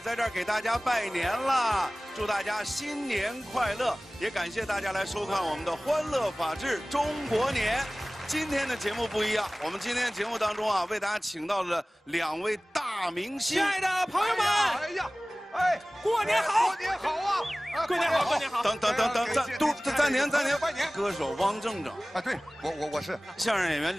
在这儿给大家拜年啦，祝大家新年快乐！也感谢大家来收看我们的《欢乐法治中国年》。今天的节目不一样，我们今天的节目当中啊，为大家请到了两位大明星。亲爱的朋友们，哎呀，哎，过年好！过年好啊！过年好，过年好！等等等等，暂都暂停暂停。拜年！歌手汪正正啊，对我我我是相声演员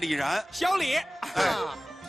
李然。小李，哎，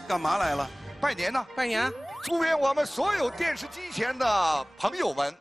干嘛来了？拜年呢！拜年！祝愿我们所有电视机前的朋友们，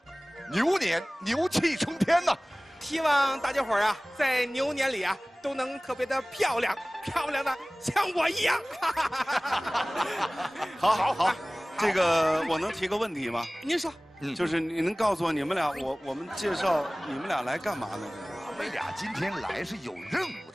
牛年牛气冲天呐！希望大家伙儿啊，在牛年里啊，都能特别的漂亮，漂亮的像我一样。好，好，好，这个我能提个问题吗？您说，就是你能告诉我你们俩，我我们介绍你们俩来干嘛呢？我们俩今天来是有任务。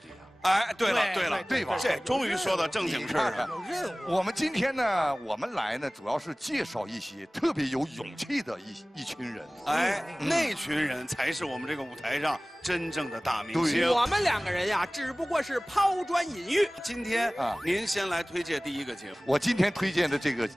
哎，对了，对了，对吧？这终于说到正经事儿了。有任务。我们今天呢，我们来呢，主要是介绍一些特别有勇气的一一群人。哎，那群人才是我们这个舞台上真正的大明星。我们两个人呀，只不过是抛砖引玉。今天啊，您先来推荐第一个节目。我今天推荐的这个，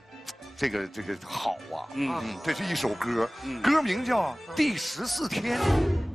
这个这个好啊，嗯嗯，这是一首歌，歌名叫《第十四天》。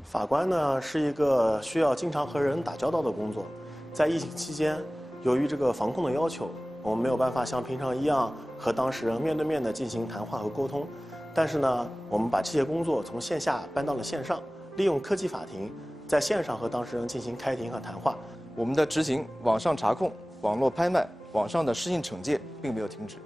法官呢是一个需要经常和人打交道的工作，在疫情期间，由于这个防控的要求，我们没有办法像平常一样和当事人面对面的进行谈话和沟通。但是呢，我们把这些工作从线下搬到了线上，利用科技法庭，在线上和当事人进行开庭和谈话。我们的执行网上查控、网络拍卖、网上的失信惩戒并没有停止，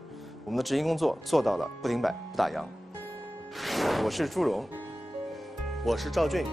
我们的执行工作做到了不停摆不打烊。我是朱荣，我是赵俊，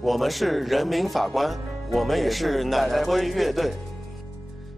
我们是人民法官，我们也是奶奶灰乐队。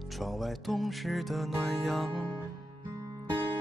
窗外冬日的暖阳，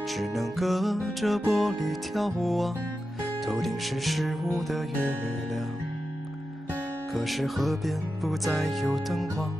只能隔着玻璃眺望，头顶是十五的月亮。可是河边不再有灯光，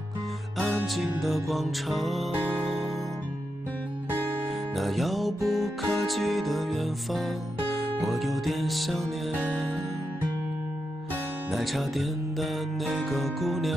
安静的广场，那遥不可及的远方，我有点想念。奶茶店的那个姑娘，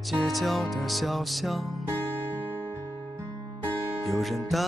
街角的小巷，有人戴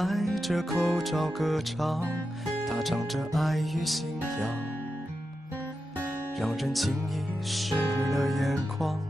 着口罩歌唱，他唱着爱与信仰，让人轻易湿了眼眶。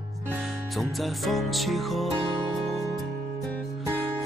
总在风起后，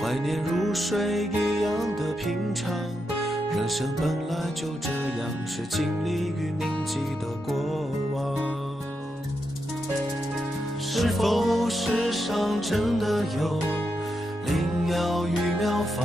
怀念如水一样的平常。人生本来就这样，是经历与铭记的是否世上真的有灵药与妙方，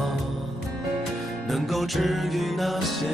能够治愈那些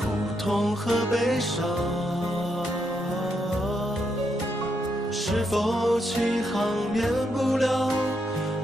苦痛和悲伤？是否起航免不了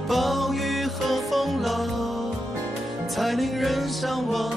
暴雨和风浪，才令人向往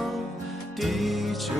地久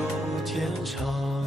天长？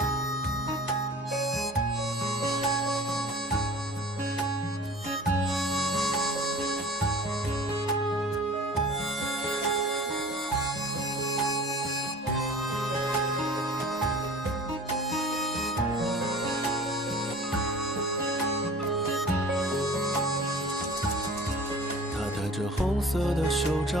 色的袖章，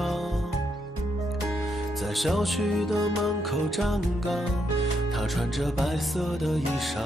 在小区的门口站岗。他穿着白色的衣裳，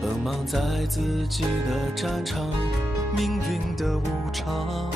奔忙在自己的战场。命运的无常，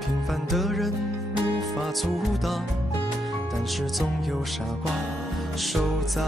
平凡的人无法阻挡，但是总有傻瓜守在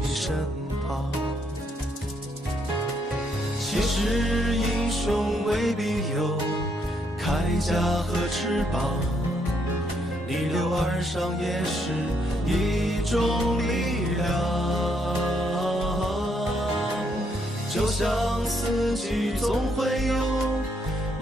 你身旁。其实雄未必有铠甲和翅膀，逆流而上也是一种力量。就像四季总会有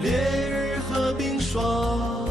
烈日和冰霜，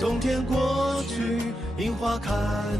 冬天过去，樱花开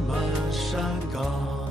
满山岗。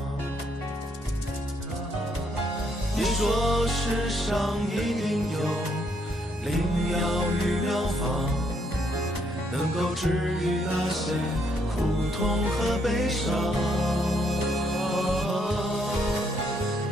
你说世上一定有灵药与妙方，能够治愈那些苦痛和悲伤。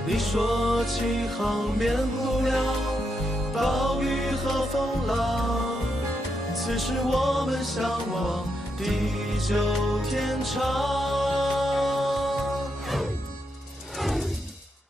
你说起航免不了暴雨和风浪，此时我们向往地久天长。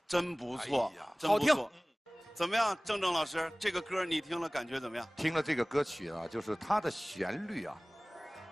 真不错，真好听不错。怎么样，郑郑老师，这个歌你听了感觉怎么样？听了这个歌曲啊，就是它的旋律啊，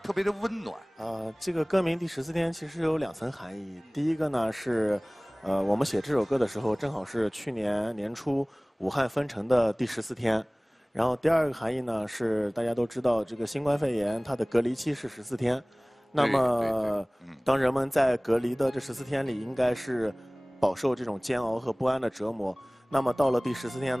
特别的温暖。呃，这个歌名第十四天其实有两层含义。第一个呢是，呃，我们写这首歌的时候正好是去年年初武汉封城的第十四天。然后第二个含义呢是大家都知道，这个新冠肺炎它的隔离期是十四天。那么嗯，当人们在隔离的这十四天里，应该是饱受这种煎熬和不安的折磨。那么到了第十四天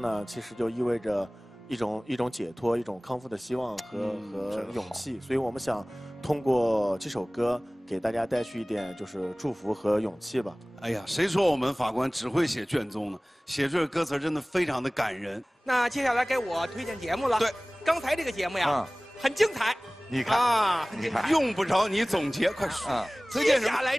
呢，其实就意味着一种一种解脱、一种康复的希望和、嗯和勇气。所以我们想通过这首歌给大家带去一点就是祝福和勇气吧。哎呀，谁说我们法官只会写卷宗呢？写这个歌词真的非常的感人。那接下来该我推荐节目了。对，刚才这个节目呀，啊，很精彩你看，啊，你看。用不着你总结，快说。啊，接下来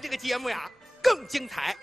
这个节目呀，更精彩。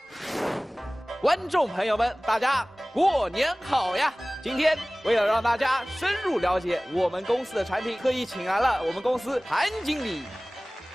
观众朋友们，大家过年好呀！今天为了让大家深入了解我们公司的产品，特意请来了我们公司谭经理。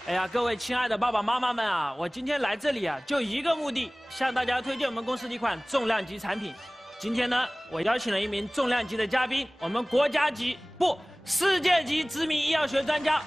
哎呀，各位亲爱的爸爸妈妈们啊，我今天来这里啊，就一个目的，向大家推荐我们公司的一款重量级产品。今天呢，我邀请了一名重量级的嘉宾，我们国家级不世界级知名医药学专家。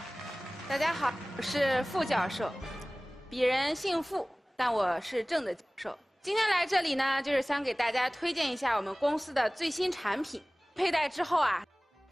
大家好，我是副教授，鄙人姓傅，但我是正的教授。今天来这里呢，就是想给大家推荐一下我们公司的最新产品。佩戴之后啊，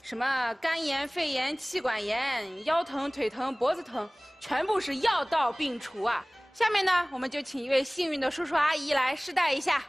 什么肝炎、肺炎、气管炎、腰疼、腿疼、脖子疼，全部是药到病除啊。下面呢，我们就请一位幸运的叔叔阿姨来试戴一下。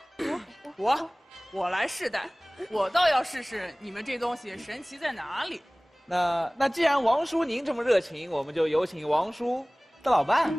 我我来试戴，我倒要试试你们这东西神奇在哪里。那那既然王叔您这么热情，我们就有请王叔的老伴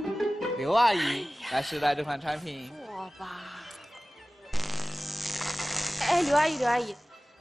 刘阿姨来试戴这款产品。我吧。哎，刘阿姨，刘阿姨，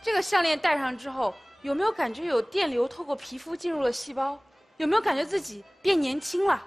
这个项链戴上之后，有没有感觉有电流透过皮肤进入了细胞？有没有感觉自己变年轻了？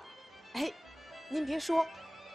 哎，您别说，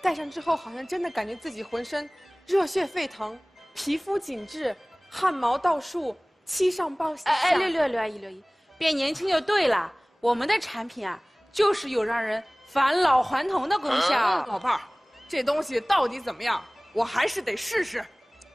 戴上之后好像真的感觉自己浑身热血沸腾，皮肤紧致，汗毛倒竖，七上八下。哎哎，刘刘刘阿姨，刘阿姨，变年轻就对了。我们的产品啊，就是有让人返老还童的功效。老伴儿，这东西到底怎么样？我还是得试试。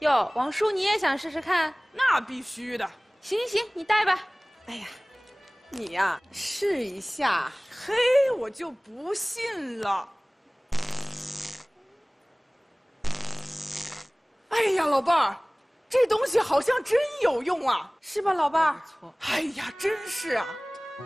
哟，王叔，你也想试试看？那必须的。行行行，你带吧。哎呀，你呀、试一下。嘿，我就不信了。哎呀，老伴儿，这东西好像真有用啊！是吧，老伴儿？哎呀，真是啊！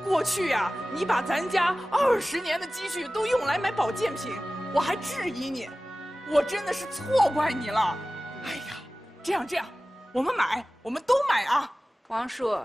过去呀、你把咱家二十年的积蓄都用来买保健品，我还质疑你，我真的是错怪你了。哎呀，这样这样，我们买，我们都买啊！王叔，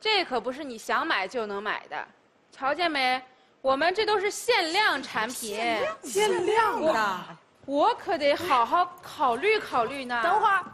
这可不是你想买就能买的，瞧见没？我们这都是限量产品，限量的。我可得好好考虑考虑呢。等会儿，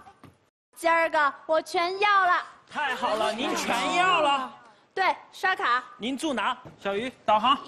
今儿个我全要了。太好了，您全要了。对，刷卡。您住哪？小鱼，导航。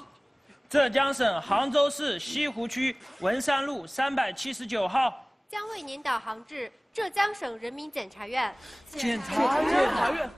浙江省杭州市西湖区文山路三百七十九号。将为您导航至浙江省人民检察院。检察院。检察院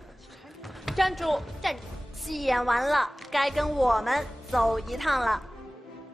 站住！站住！戏演完了，该跟我们走一趟了。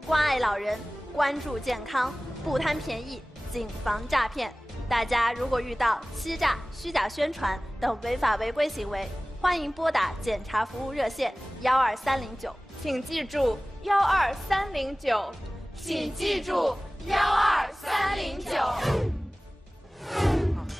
关爱老人，关注健康，不贪便宜，谨防诈骗。大家如果遇到欺诈、虚假宣传等违法违规行为，欢迎拨打检察服务热线幺二三零九，请记住幺二三零九，请记住幺二三零九。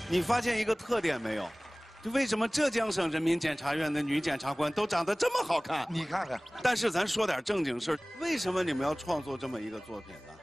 你发现一个特点没有？就为什么浙江省人民检察院的女检察官都长得这么好看？你看看。但是咱说点正经事儿，为什么你们要创作这么一个作品呢？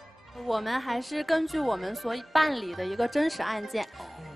我们还是根据我们所办理的一个真实案件，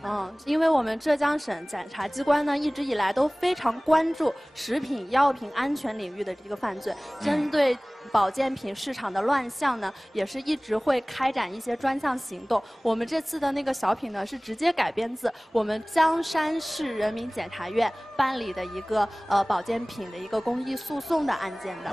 嗯，因为我们浙江省检察机关呢一直以来都非常关注食品药品安全领域的这个犯罪，针对保健品市场的乱象呢，也是一直会开展一些专项行动。我们这次的那个小品呢，是直接改编自我们江山市人民检察院办理的一个呃保健品的一个公益诉讼的案件的。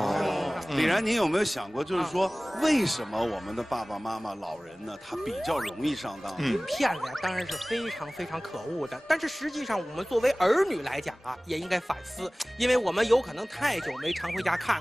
李然，您有没有想过，就是说，为什么我们的爸爸爸妈妈、老人呢，他比较容易上当。嗯，骗子呀，当然是非常非常可恶的。但是实际上，我们作为儿女来讲啊，也应该反思，因为我们有可能太久没常回家看，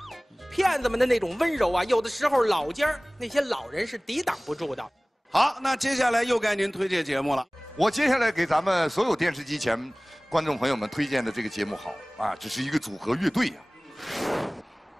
骗子们的那种温柔啊，有的时候老家儿那些老人是抵挡不住的。好，那接下来又该您推荐节目了。我接下来给咱们所有电视机前观众朋友们推荐的这个节目好啊，这是一个组合乐队呀、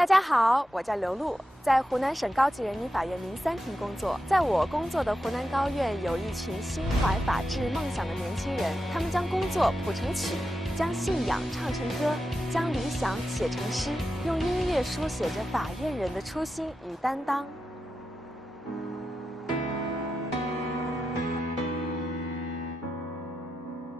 大家好，我叫刘露，在湖南省高级人民法院民三庭工作。在我工作的湖南高院，有一群心怀法治梦想的年轻人，他们将工作谱成曲，将信仰唱成歌，将理想写成诗，用音乐书写着法院人的初心与担当。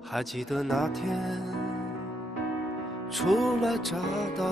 还记得那天初来乍到，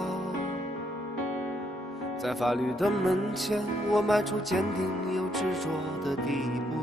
在法律的门前，我迈出坚定又执着的第一步。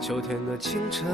秋天的清晨，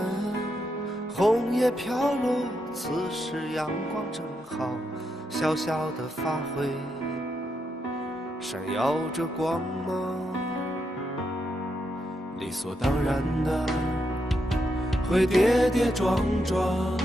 红叶飘落，此时阳光正好，小小的发灰闪耀着光芒，理所当然的。会跌跌撞撞，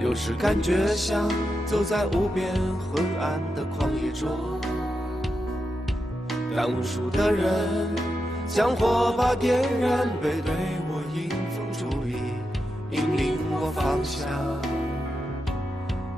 有时感觉像走在无边昏暗的旷野中，但无数的人将火把点燃，背对我迎风伫立，引领我方向，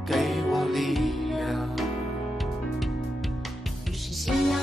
给我力量。于是信仰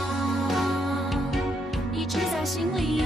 一直在心里，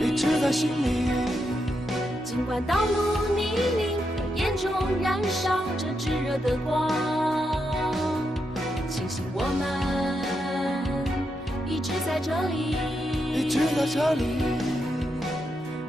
一直在心里。尽管道路泥泞，眼中燃烧着炙热的光，庆幸我们一直在这里，一直在这里，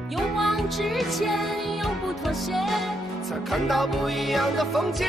勇往直前，永不妥协，才看到不一样的风景。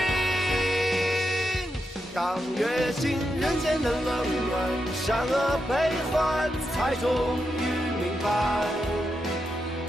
当阅尽人间的冷暖，善恶悲欢，才终于明白。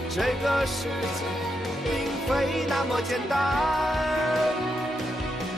这个世界并非那么简单。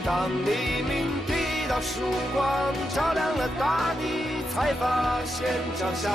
当黎明第一道曙光，照亮了大地，才发现脚下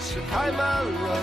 是开满了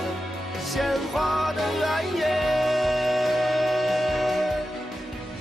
鲜花的原野。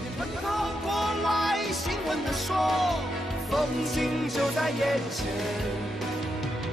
你奔跑过来，兴奋地说，风景就在眼前。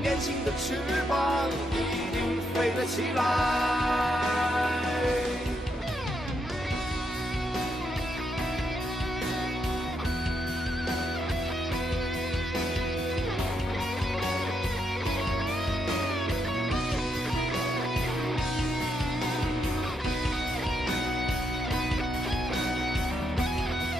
年轻的翅膀一定飞了起来。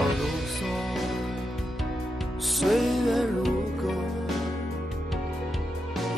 光如梭，岁月如歌，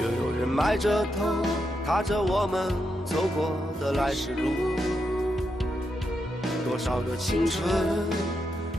又有人埋着头，踏着我们走过的来时路。多少个青春，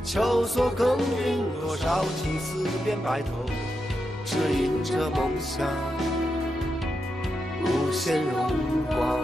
秋锁耕耘，多少青丝变白头，指引着梦想无限荣光。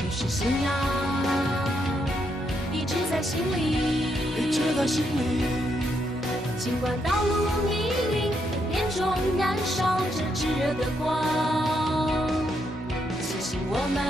你是信仰。一直在心里，一直在心里。尽管道路泥泞，眼中燃烧着炙热的光。相信我们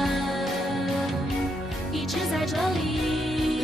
一直在这里，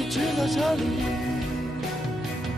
一直在这里。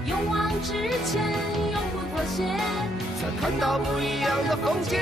勇往直前，永不妥协，才看到不一样的风景。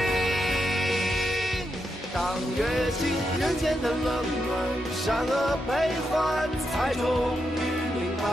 当阅尽人间的冷暖，善恶悲欢，才终于明白，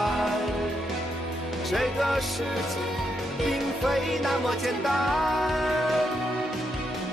这个世界并非那么简单。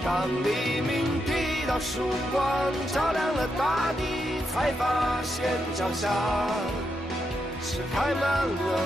当黎明第一道曙光，照亮了大地，才发现脚下是开满了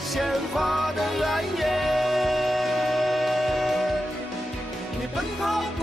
鲜花的原野。你奔跑。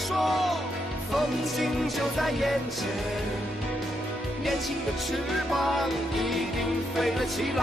说：“风景就在眼前，年轻的翅膀一定飞了起来。”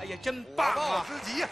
哎呀，真棒啊！自己呀！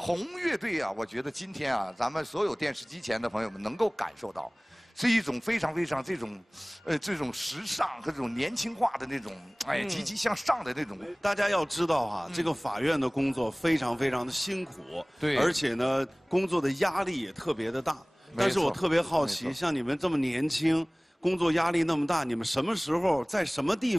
红乐队啊，我觉得今天啊，咱们所有电视机前的朋友们能够感受到，是一种非常非常这种，呃，这种时尚和这种年轻化的那种，哎，积极向上的那种。大家要知道哈，这个法院的工作非常非常的辛苦，对而且呢，工作的压力也特别的大。但是我特别好奇，像你们这么年轻，工作压力那么大，你们什么时候在什么地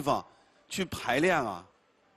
方去排练啊？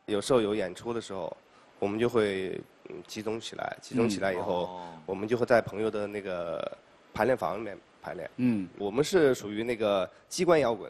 有时候有演出的时候，我们就会集中起来，集中起来以后，我们就会在朋友的那个排练房里面排练。嗯，我们是属于那个机关摇滚。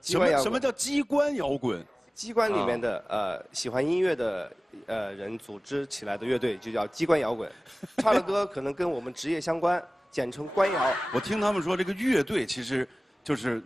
机什么关摇滚什么叫机关摇滚？机关里面的呃喜欢音乐的呃人组织起来的乐队就叫机关摇滚，唱的歌可能跟我们职业相关，简称官摇。我听他们说，这个乐队其实就是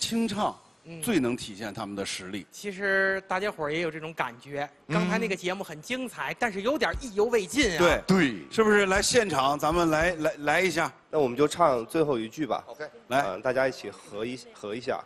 清唱嗯最能体现他们的实力。其实大家伙儿也有这种感觉。刚才那个节目很精彩，但是有点意犹未尽啊。对对，是不是来现场咱们来来来一下？那我们就唱最后一句吧。OK，来，嗯，大家一起合一合一下。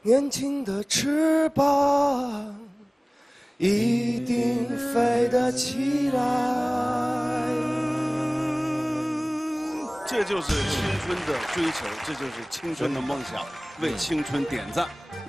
年轻的翅膀一定飞得起来。这就是青春的追求，这就是青春的梦想，为青春点赞。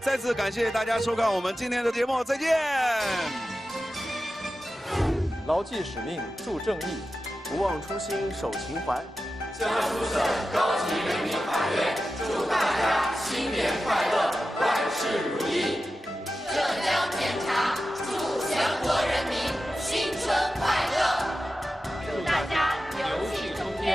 再次感谢大家收看我们今天的节目，再见。牢记使命，助正义，不忘初心，守情怀。江苏省高级人民